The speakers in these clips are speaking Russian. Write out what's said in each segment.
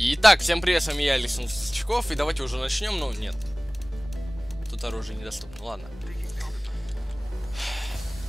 Итак, всем привет, с вами я, Александр Сычков, и давайте уже начнем, ну, нет. Тут оружие недоступно, ладно.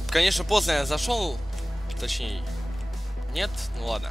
Конечно, поздно я зашел, точнее, нет, ну ладно.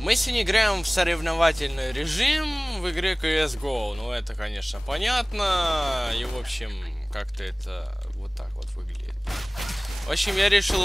Мы сегодня играем в соревновательный режим в игре CSGO, ну это, конечно, понятно, и, в общем, как-то это вот так вот выглядит. В общем, я решил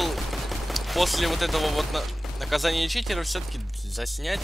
после вот этого вот на наказания читеров все-таки заснять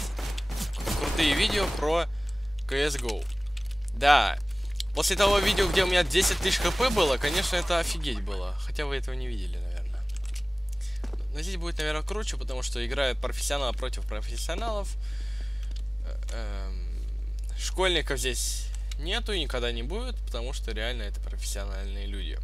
крутые видео про CSGO. Да, после того видео, где у меня 10 тысяч хп было, конечно, это офигеть было. Хотя вы этого не видели, наверное. Но здесь будет, наверное, круче, потому что играют профессионалы против профессионалов. Эм, школьников здесь нету и никогда не будет, потому что реально это профессиональные люди.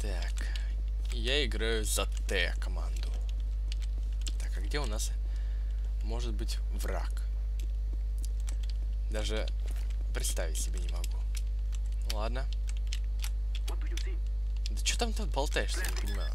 Так, я играю за Т команду. Так, а где у нас может быть враг. Даже представить себе не могу. Ну, ладно. Да что там ты болтаешь, я не понимаю.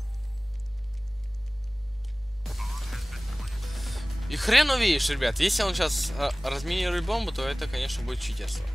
И хрен увидишь, ребят. Если он сейчас э, разминирует бомбу, то это, конечно, будет читерство.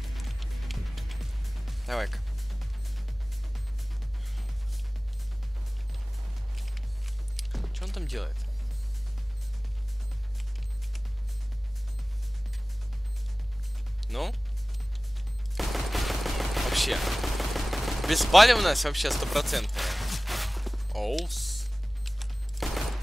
Давай-ка. Что он там делает? Ну? Вообще. Беспалевность вообще стопроцентная. Оус.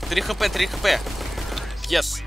3 хп, 3 хп. Yes.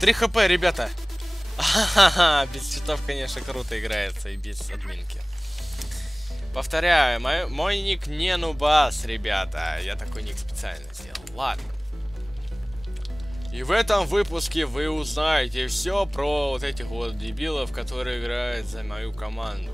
3 хп, ребята. Ха-ха-ха, без читов, конечно, круто играется и без админки. Повторяю, мой, мой ник не нубас, ребята. Я такой ник специально сделал. Ладно. И в этом выпуске вы узнаете все про вот этих вот дебилов, которые играют за мою команду.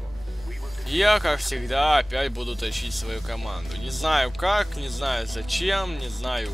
Я, как всегда, опять буду тащить свою команду. Не знаю как, не знаю зачем, не знаю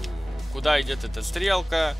куда идет эта стрелка.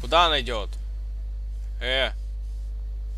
Куда она идет? Э,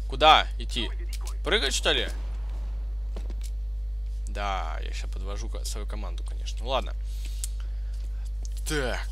куда идти? Прыгать что ли? Да, я сейчас подвожу свою команду, конечно. Ладно. Так.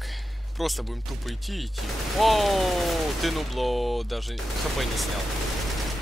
Просто будем тупо идти идти. О, ты нубло, даже хп не снял.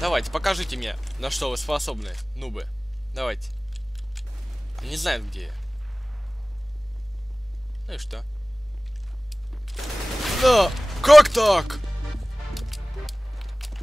Давайте, покажите мне, на что вы способны, нубы. Давайте. Не знаю, где я. Ну и что? Да, как так?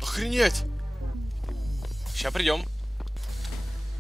Охренеть! Сейчас придем.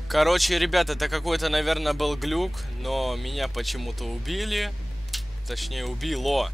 Короче, ребята, это какой-то, наверное, был глюк, но меня почему-то убили. Точнее, убило.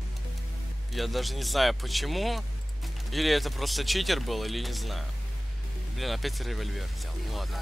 Я даже не знаю почему. Или это просто читер был, или не знаю. Блин, опять револьвер взял. Ну ладно.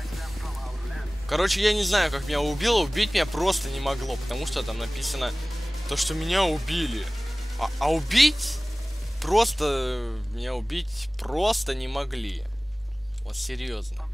Короче, я не знаю, как меня убило. Убить меня просто не могло, потому что там написано то, что меня убили. А, а убить? Просто меня убить просто не могли. Вот серьезно.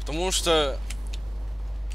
Потому что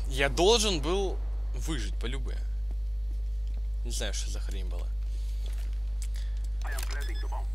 я должен был выжить по любые. Не знаю, что за хрень была.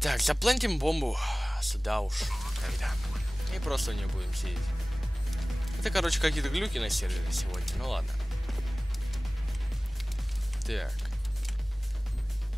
Так, заплентим бомбу сюда уж, когда. И просто не будем сидеть. Это, короче, какие-то глюки на сервере сегодня. Ну ладно. Так.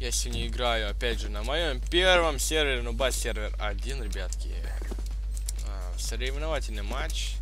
Я сегодня играю, опять же, на моем первом сервере, ну, бас сервер 1, ребятки. А, соревновательный матч.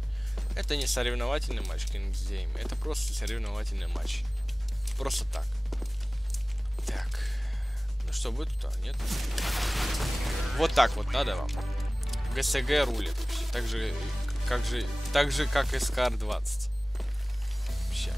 Это не соревновательный матч King's Game, это просто соревновательный матч. Просто так. Так. Ну что, будет тут? А, нет? Вот так вот надо вам. ГСГ рулит вообще. Так же, как же, так же, как и Скар 20. Вообще.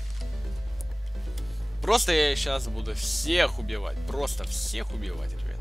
Просто я сейчас буду всех убивать. Просто всех убивать, ребят.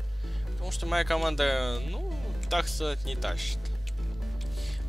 Потому что моя команда, ну, так сказать, не тащит.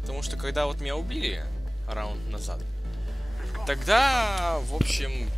Потому что когда вот меня убили раунд назад, тогда, в общем,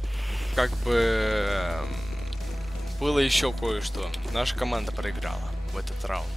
как бы было еще кое-что. Наша команда проиграла в этот раунд.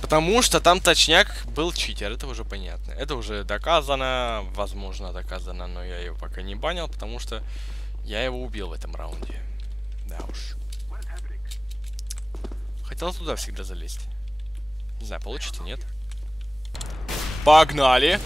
Потому что там точняк был читер, это уже понятно. Это уже доказано, возможно доказано, но я его пока не банил, потому что я его убил в этом раунде. Да уж. Хотел туда всегда залезть. Не знаю, получится, нет? Погнали!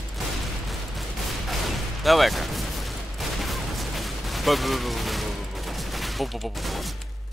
Давай-ка.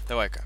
Давай-ка.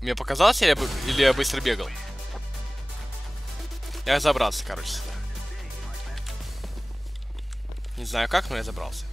Мне показалось, или я, или я быстро бегал? Я забрался, короче, сюда. Не знаю как, но я забрался.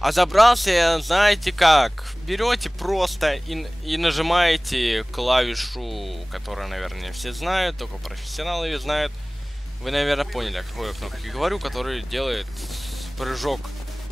А забрался я, знаете как? Берете просто и, и нажимаете клавишу, которую, наверное, все знают, только профессионалы ее знают. Вы, наверное, поняли, о какой я кнопке говорю, который делает прыжок.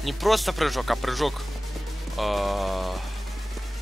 Не просто прыжок, а прыжок... Э,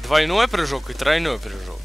двойной прыжок и тройной прыжок.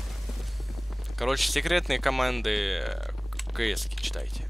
Короче, секретные команды КС читайте.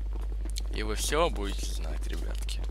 И вы все будете знать, ребятки.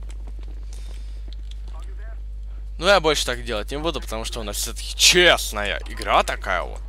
Ну, я больше так делать не буду, потому что у нас все-таки честная игра такая вот.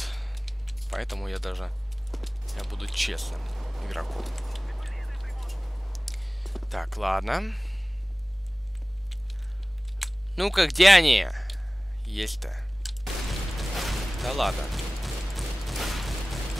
Поэтому я даже... Я буду честным игроком. Так, ладно. Ну-ка, где они? Есть-то. Да ладно.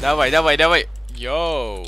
Давай, давай, давай. Йоу.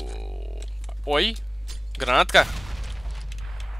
Ой. Гранатка.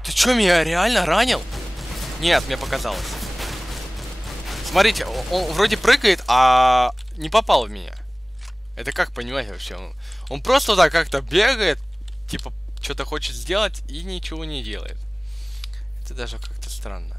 Ты чё, меня реально ранил? Нет, мне показалось. Смотрите, он, он вроде прыгает, а не попал в меня. Это как понимать вообще? Он, он просто так как-то бегает, типа что-то хочет сделать и ничего не делает. Это даже как-то странно.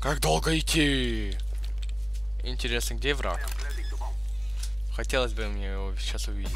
Как долго идти? Интересно, где враг? Хотелось бы мне его сейчас увидеть.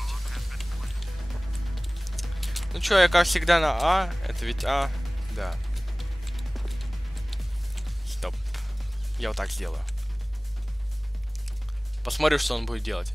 Ну что, я как всегда на А. Это ведь А. Да. Стоп. Я вот так сделаю. Посмотрю, что он будет делать.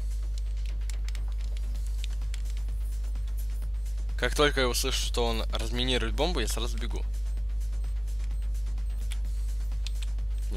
Как только я услышу, что он разминирует бомбу, я сразу бегу.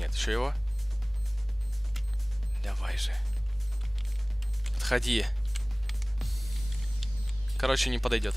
Нет, еще его. Давай же. Подходи. Короче, не подойдет.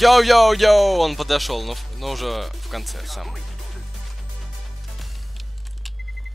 Йоу-йоу-йоу! Он подошел, но, но уже в конце сам.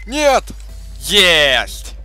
Нет! Есть!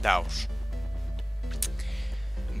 Да уж.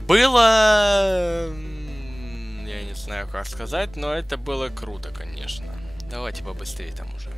Было... Я не знаю, как сказать, но это было круто, конечно. Давайте побыстрее там уже.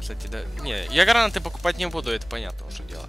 Кстати, да... Не, я гранаты покупать не буду, это понятно уже дело.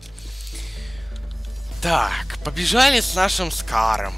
Так, побежали с нашим Скаром.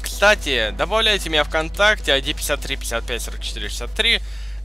Кстати, добавляйте меня ВКонтакте, ID 53 55 44 63.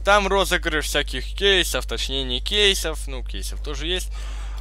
Там розыгрыш всяких кейсов, точнее не кейсов, ну кейсов тоже есть.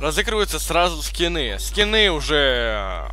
Разыгрываются сразу скины. Скины уже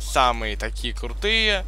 самые такие крутые.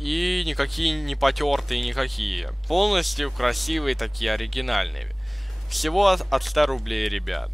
И никакие не потертые, никакие. Полностью красивые, такие оригинальные. Всего от 100 рублей, ребят.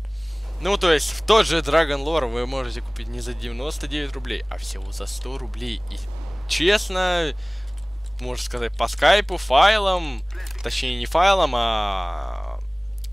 Ну, то есть, в тот же Dragon Lore вы можете купить не за 99 рублей, а всего за 100 рублей. И, честно, можно сказать, по скайпу, файлом, точнее, не файлом, а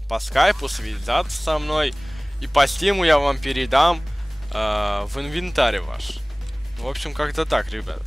по скайпу связаться со мной. И по стиму я вам передам э, в инвентарь ваш. В общем, как-то так, ребят.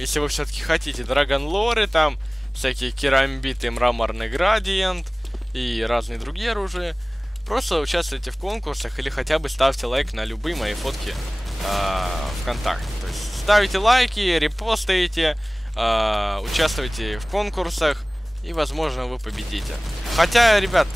Если вы все-таки хотите Драгон Лоры, там всякие керамбиты, мраморный градиент и разные другие оружия, просто участвуйте в конкурсах или хотя бы ставьте лайк на любые мои фотки э, ВКонтакте. То есть ставите лайки, репостаете, э, участвуйте в конкурсах и, возможно, вы победите. Хотя, ребят,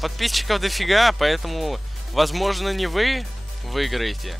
подписчиков дофига, поэтому, возможно, не вы выиграете,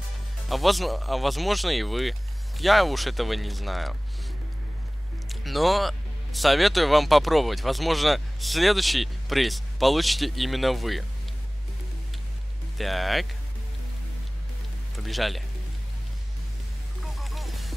а, воз... а возможно и вы. Я уж этого не знаю. Но советую вам попробовать. Возможно, следующий приз получите именно вы. Так. Побежали.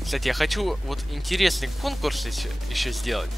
Кстати, я хочу вот интересный конкурс еще, еще сделать.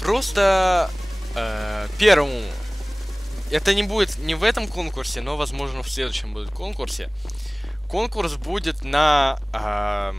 Просто э, первому это не будет не в этом конкурсе, но, возможно, в следующем будет конкурсе. Конкурс будет на... Э,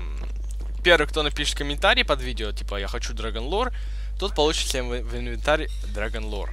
первый, кто напишет комментарий под видео, типа, я хочу Dragon Lore, тот получит себе в, инвентарь Dragon Lore.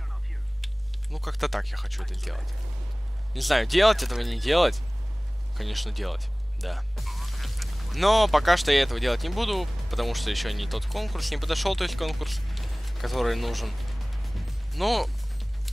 Ну, как-то так я хочу это сделать. Не знаю, делать этого не делать. Конечно, делать, да. Но пока что я этого делать не буду, потому что еще не тот конкурс, не подошел тот конкурс, который нужен. Ну,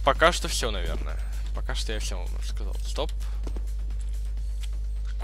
пока что все, наверное. Пока что я все вам сказал. Стоп.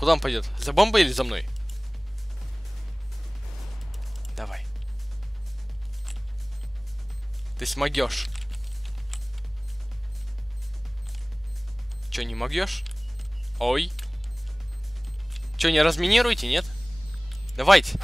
Куда он пойдет? За бомбой или за мной? Давай. Ты смогешь. Че, не могешь? Ой. Че, не разминируете, нет? Давайте.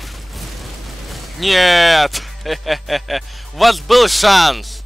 Нет! У вас был шанс!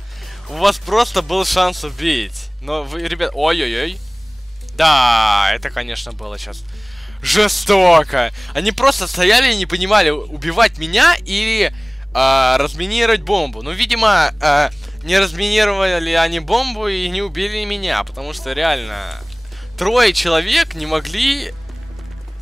У вас просто был шанс убить. Но вы, ребят... Ой-ой-ой. Да, это, конечно, было сейчас жестоко. Они просто стояли и не понимали, убивать меня или э, разминировать бомбу. Ну, видимо, э, не разминировали они бомбу и не убили меня, потому что реально трое человек не могли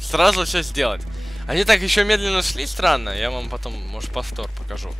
сразу все сделать. Они так еще медленно шли, странно. Я вам потом, может, повтор покажу.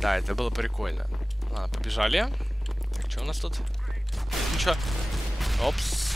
Да, это было прикольно. Ладно, побежали. Так, что у нас тут? Ничего. Опс.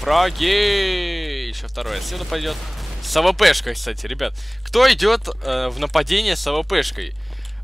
Враги! Еще второе. Отсюда пойдет. С АВПшкой, кстати, ребят. Кто идет э, в нападение с АВПшкой?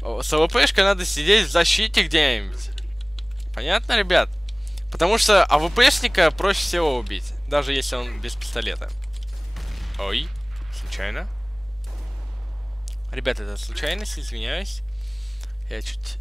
С АВПшкой надо сидеть в защите где-нибудь. Понятно, ребят? Потому что АВПшника проще всего убить. Даже если он без пистолета. Ой, случайно. Ребята, это случайность, извиняюсь. Я чуть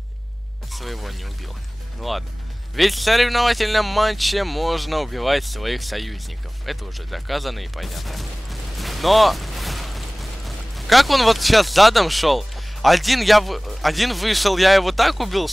своего не убил. Ну ладно. Ведь в соревновательном матче можно убивать своих союзников. Это уже доказано и понятно. Но... Как он вот сейчас задом шел? Один я... Один вышел, я его так убил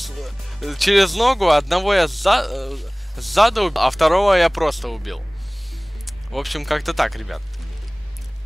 э, через ногу, одного я за... Сзаду убил, а второго я просто убил. В общем, как-то так, ребят.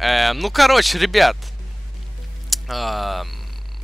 Э, ну, короче, ребят. Э,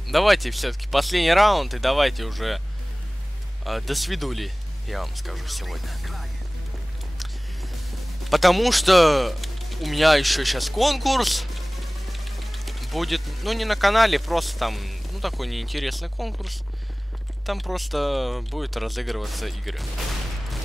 давайте все-таки последний раунд и давайте уже э, до свидули я вам скажу сегодня. Потому что у меня еще сейчас конкурс будет, ну не на канале, просто там, ну такой неинтересный конкурс. Там просто будет разыгрываться игры.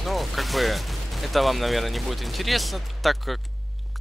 Ну, как бы, это вам, наверное, не будет интересно, так как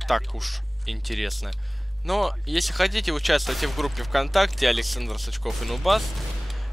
так уж интересно. Но, если хотите, участвуйте в группе ВКонтакте Александр Сачков и Нубас.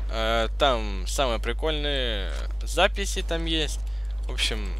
Э, там самые прикольные записи там есть. В общем,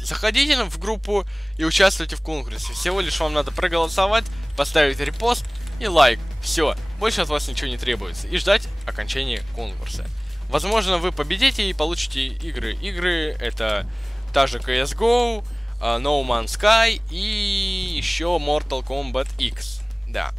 заходите в группу и участвуйте в конкурсе. Всего лишь вам надо проголосовать, поставить репост и лайк. Все, больше от вас ничего не требуется. И ждать окончания конкурса. Возможно, вы победите и получите игры. Игры это та же CSGO, uh, No Man's Sky и еще Mortal Kombat X. Да.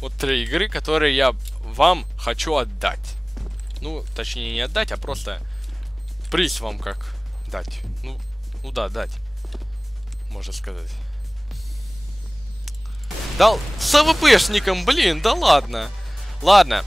Вот три игры, которые я вам хочу отдать. Ну, точнее не отдать, а просто приз вам как дать. Ну, ну да, дать. Можно сказать. Дал с АВПшником, блин, да ладно. Ладно.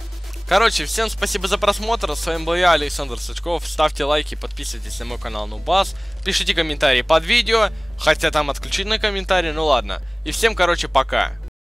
Короче, всем спасибо за просмотр. С вами был я, Александр Сачков. Ставьте лайки, подписывайтесь на мой канал Нубас. Пишите комментарии под видео. Хотя там отключить на комментарии, ну ладно. И всем, короче, пока.